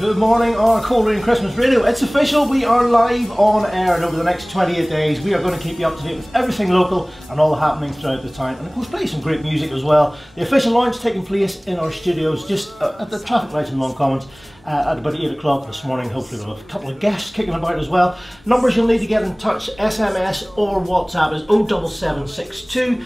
Good morning on Coleraine Christmas Radio. It's official, we are live on air, and over the next 28 days, we are going to keep you up to date with everything local and all the happenings throughout the town, and of course, play some great music as well. The official launch taking place in our studios just uh, at the traffic lights in Long Commons uh, at about 8 o'clock this morning. Hopefully, we'll have a couple of guests kicking about as well. Numbers you'll need to get in touch SMS or WhatsApp is 07762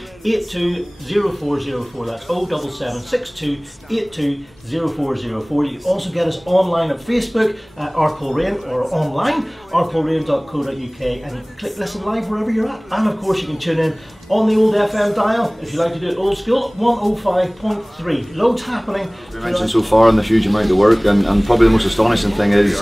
820404. That's 07762 820404. You can also get us online at Facebook, uh, our Coleraine, or online, ourcoleraine.co.uk, and you can click listen live wherever you're at. And of course, you can tune in on the old FM dial if you like to do it old school 105.3 loads happening we mentioned so far and the huge amount of work and, and probably the most astonishing thing is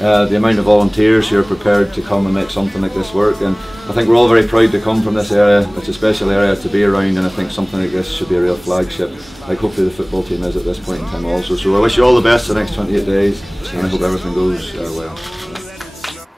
uh, the amount of volunteers who are prepared to come and make something like this work. And I think we're all very proud to come from this area. It's a special area to be around and I think something like this should be a real flagship. Like hopefully the football team is at this point in time also. So I wish you all the best for the next 28 days and I hope everything goes uh, well.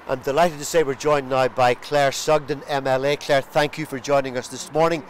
I'm delighted to say we're joined now by Claire Sugden, MLA. Claire, thank you for joining us this morning.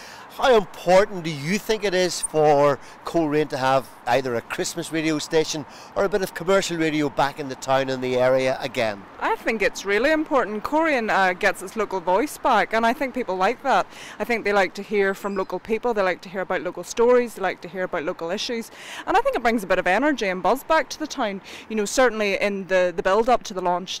How important do you think it is for Coleraine to have either a Christmas radio station or a bit of commercial radio back in the town and the area again? I think it's really important. Coleraine uh, gets its local voice back, and I think people like that. I think they like to hear from local people, they like to hear about local stories, they like to hear about local issues, and I think it brings a bit of energy and buzz back to the town. You know, certainly in the, the build up to the launch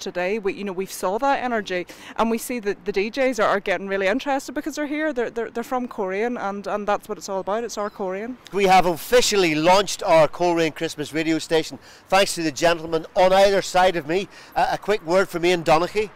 today, we you know we saw that energy, and we see that the DJs are, are getting really interested because they're here, they're, they're, they're from Coleraine and, and that's what it's all about. It's our Coleraine. We have officially launched our Coleraine Christmas radio station thanks to the gentleman on either side of me. Uh, a quick word from Ian Donaghy.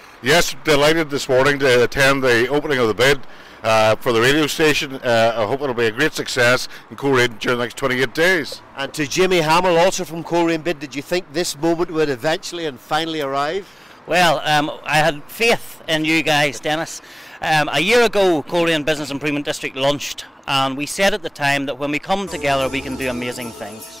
Yes, delighted this morning to attend the opening of the bid. Uh, for the radio station. Uh, I hope it'll be a great success in Coleraine during the next 28 days. And to Jimmy Hamill, also from Coleraine Bid, did you think this moment would eventually and finally arrive? Well, um, I had faith in you guys, Dennis. Um, a year ago, Coleraine Business Improvement District launched, and we said at the time that when we come together, we can do amazing things.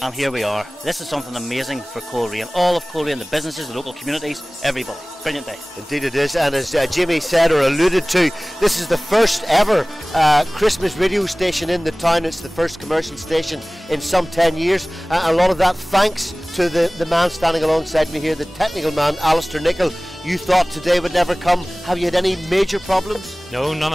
And here we are. This is something amazing for Coleraine. All of Coleraine, the businesses, the local communities, everybody. Brilliant day. Indeed it is. And as uh, Jimmy said or alluded to, this is the first ever uh, Christmas radio station in the town. It's the first commercial station in some 10 years. Uh, a lot of that thanks to the, the man standing alongside me here, the technical man, Alistair Nichol. You thought today would never come. Have you had any major problems? No, none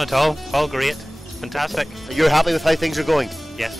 at all. All great. Fantastic. You're happy with how things are going? Yes.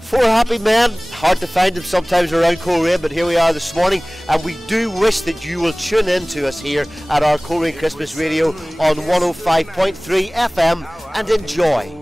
Four happy men, hard to find them sometimes around Coleraine, but here we are this morning, and we do wish that you will tune in to us here at our Coleraine Christmas Radio on 105.3 FM and enjoy.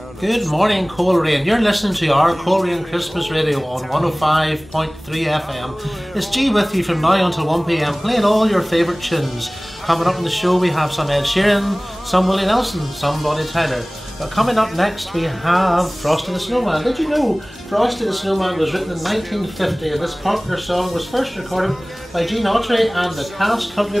Good morning, Coleraine. You're listening to our Coleraine Christmas Radio on 105.3 FM. It's G with you from now until 1 pm, playing all your favourite tunes. Coming up in the show, we have some Ed Sheeran, some Willie Nelson, some Bonnie Tyler. But coming up next, we have Frosty the Snowman. Did you know Frosty the Snowman was written in 1950 and this popular song was first recorded by Gene Autry and the Cass County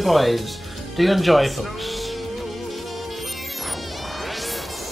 Boys? Do you enjoy, folks?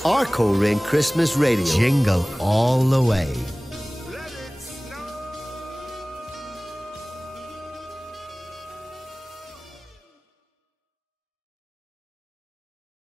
Our Coleraine Christmas Radio. Jingle all the way.